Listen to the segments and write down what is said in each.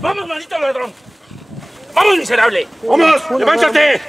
¡Vamos, maldito ladrón! ¡Vamos, miserable! ¡Vamos! ¡Levántate!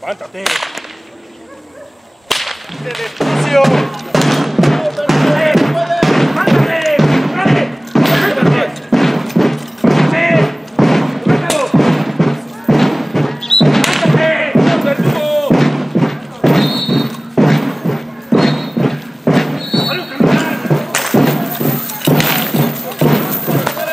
¡Levántate!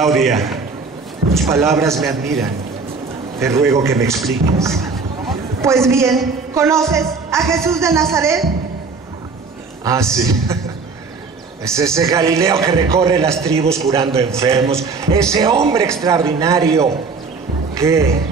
Claudia, tus palabras me admiran. Te ruego que me expliques. Pues bien, ¿conoces a Jesús de Nazaret? Ah, sí. Es ese Galileo que recorre las tribus curando enfermos. Ese hombre extraordinario que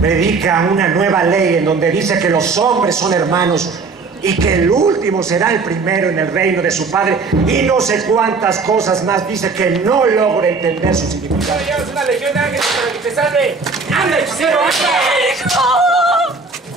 predica una nueva ley en donde dice que los hombres son hermanos y que el último será el primero en el reino de su padre. Y no sé cuántas cosas más dice que no logro entender su significado. Llevas una legión de ángeles para que te salve. ¡Anda, hechicero!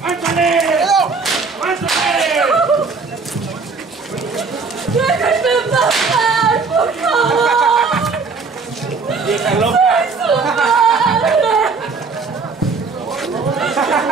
¡Ándale! ¡Ándale! ¡Déjenme pasar, por favor! ¡Vieja loca! ¡Su madre!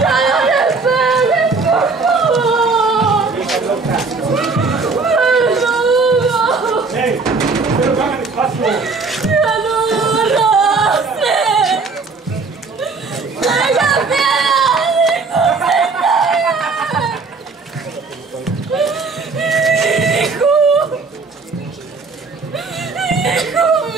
¡Ya no le peguen, por favor!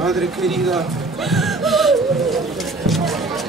Madre querida,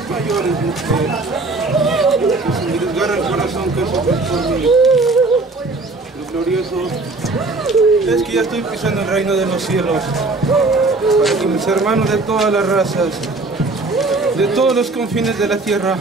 mayor es mujer, que se me desgarra el corazón que sufres por mí. Lo glorioso es que ya estoy pisando el reino de los cielos, para que mis hermanos de todas las razas, de todos los confines de la tierra,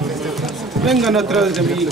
vengan atrás de mí.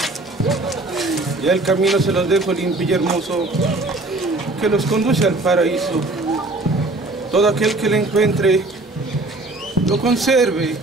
Ya el camino se los dejo limpio y hermoso, que los conduce al paraíso. Todo aquel que le encuentre, lo conserve.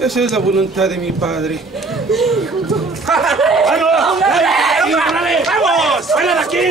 Esa es la voluntad de mi Padre. ¡Vamos! ¡Dale! ¡Dale! ¡Vamos! ¡Fuera de aquí!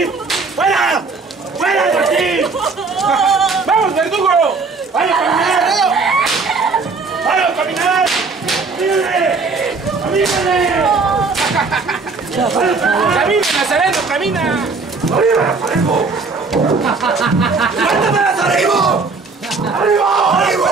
¡Fuera! ¡Fuera de aquí! ¡Vamos, verdugo! ¡Vaya a caminar! ¡Vaya a caminar! ¡Camínale! ¡Camínale! ¡Camina, Nazareno, camina! ¡Arriba, Nazareno! ¡Levántate, Nazareno! ¡Arriba! ¡Arriba!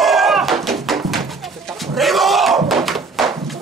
¡Arriba! ¡Arriba!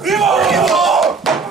¡Arriba! ¡Arriba!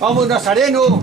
Vamos, Nazareno.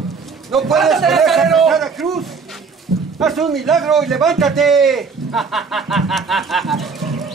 No puedes ¡Levántate, con esa Nazareno! pesada cruz. Haz un milagro y levántate.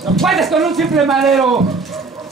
¡No puedes con un simple madero!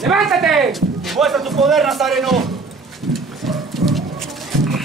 ¡Levántate! Muestra tu poder, Nazareno.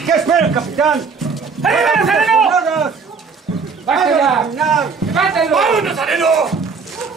¿Qué espera, capitán? ¡Arriba, Nazareno! ¡Baja ¡Hágalo ya! caminar! ¡Levántalo! ¡Vamos, Nazareno!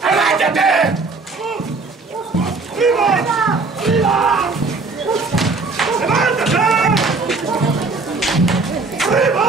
¡Levántate! ¡Arriba! ¡Arriba! ¡Levántate! ¡Arriba!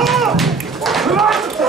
¡Levántate!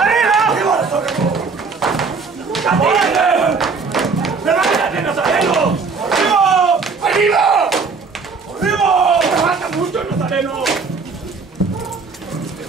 ¡Arriba! ¡Arriba, Nazareno! ¡Camínale! ¡Levántate, Nazareno! ¡Arriba! ¡Arriba! ¡Arriba! ¡Levanta mucho, Nazareno!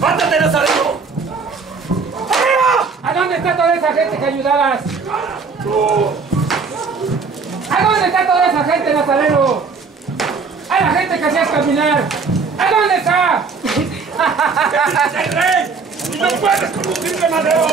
¡Levántate, Nazareno! ¡Arriba! ¿A dónde está toda esa gente que ayudabas? ¿A dónde está toda esa gente, Nazareno? ¡A la gente que hacías caminar! ¿A dónde está? ¡El rey! ¡Y no puedes con un simple madero!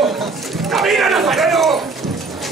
¡Camina, Nazareno!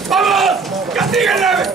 ¡Vamos! ¡Castíguenle!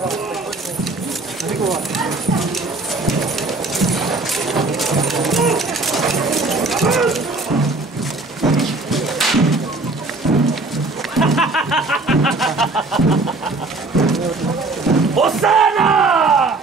¡Hosana!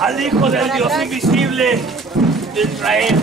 Al Hijo del Dios invisible de Israel.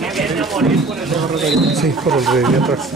Que viene a morir por el rey. Sí, por el rey de atrás.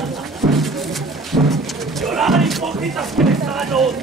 Llorar, hipócritas cristianos.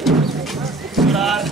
Llorar.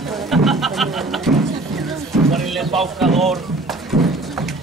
por el embaucador.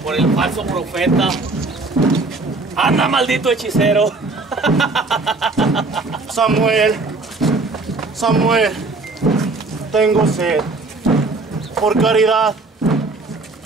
Por el falso profeta. Anda, maldito hechicero. Samuel, Samuel, tengo sed. Por caridad,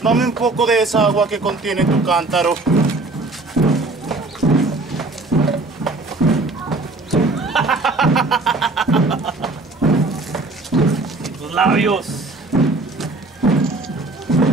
dame un poco de esa agua que contiene tu cántaro. Tus labios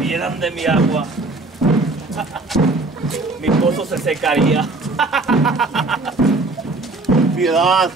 vieran de mi agua. Mi pozo se secaría. Piedad,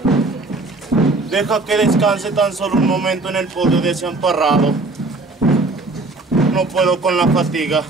deja que descanse tan solo un momento en el podio de ese amparrado. No puedo con la fatiga.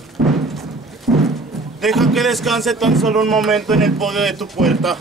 Deja que descanse tan solo un momento en el podio de tu puerta.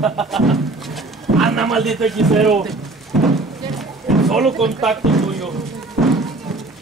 Anda, maldito hechicero. El solo contacto tuyo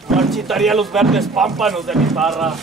marchitaría los verdes pámpanos de mi parra.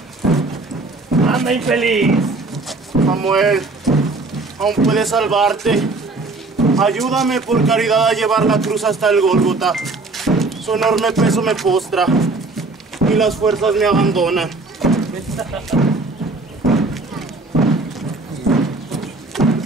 Anda, infeliz. Samuel, aún puedes salvarte. Ayúdame por caridad a llevar la cruz hasta el Gólgota. Su enorme peso me postra y las fuerzas me abandonan.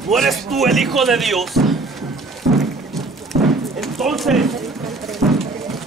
¿No eres tú el Hijo de Dios? Entonces,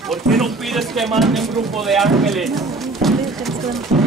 ¿por qué no pides que mande un grupo de ángeles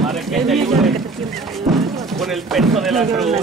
para que te ayuden con el peso de la cruz?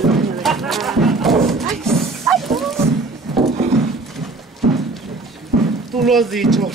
Tú lo has dicho.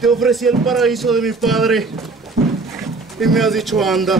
Te ofrecí el paraíso de mi padre y me has dicho anda.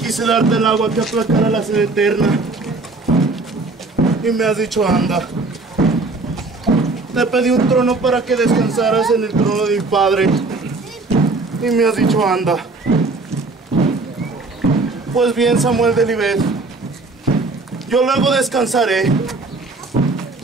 Quise darte el agua que aplacara la sed eterna y me has dicho anda. Te pedí un trono para que descansaras en el trono de mi padre y me has dicho anda. Pues bien, Samuel de Libet, yo luego descansaré,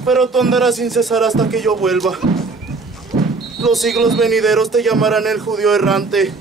pero tú andarás sin cesar hasta que yo vuelva. Los siglos venideros te llamarán el judío errante,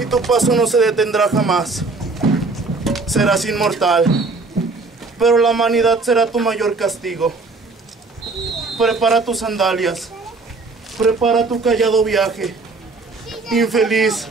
y tu paso no se detendrá jamás. Serás inmortal, pero la humanidad será tu mayor castigo. Prepara tus sandalias, prepara tu callado viaje. Infeliz,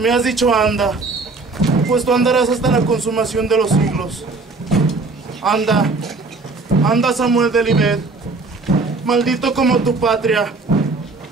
me has dicho anda, pues tú andarás hasta la consumación de los siglos. Anda, anda Samuel de maldito como tu patria,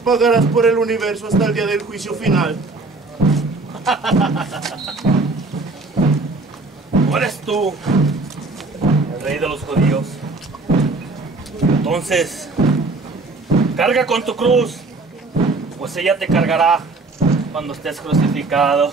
pagarás por el universo hasta el día del juicio final. ¿No eres tú rey de los judíos? Entonces, carga con tu cruz, pues ella te cargará cuando estés crucificado.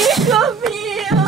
Hijo mío,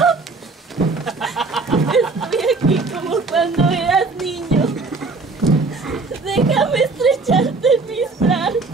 estoy aquí como cuando eras niño. Déjame estrecharte en mis brazos.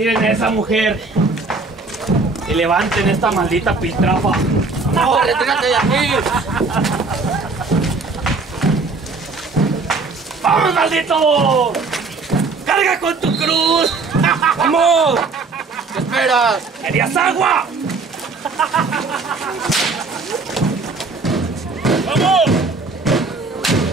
Retiren a esa mujer y levanten esta maldita piltrafa. ¡No, retírate de aquí! ¡Vamos, maldito! ¡Carga con tu cruz! ¡Vamos! ¿Qué esperas? ¿Querías agua?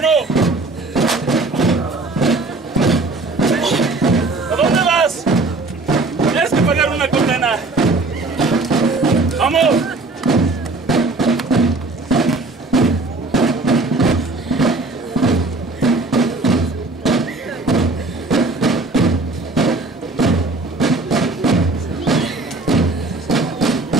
Colonel!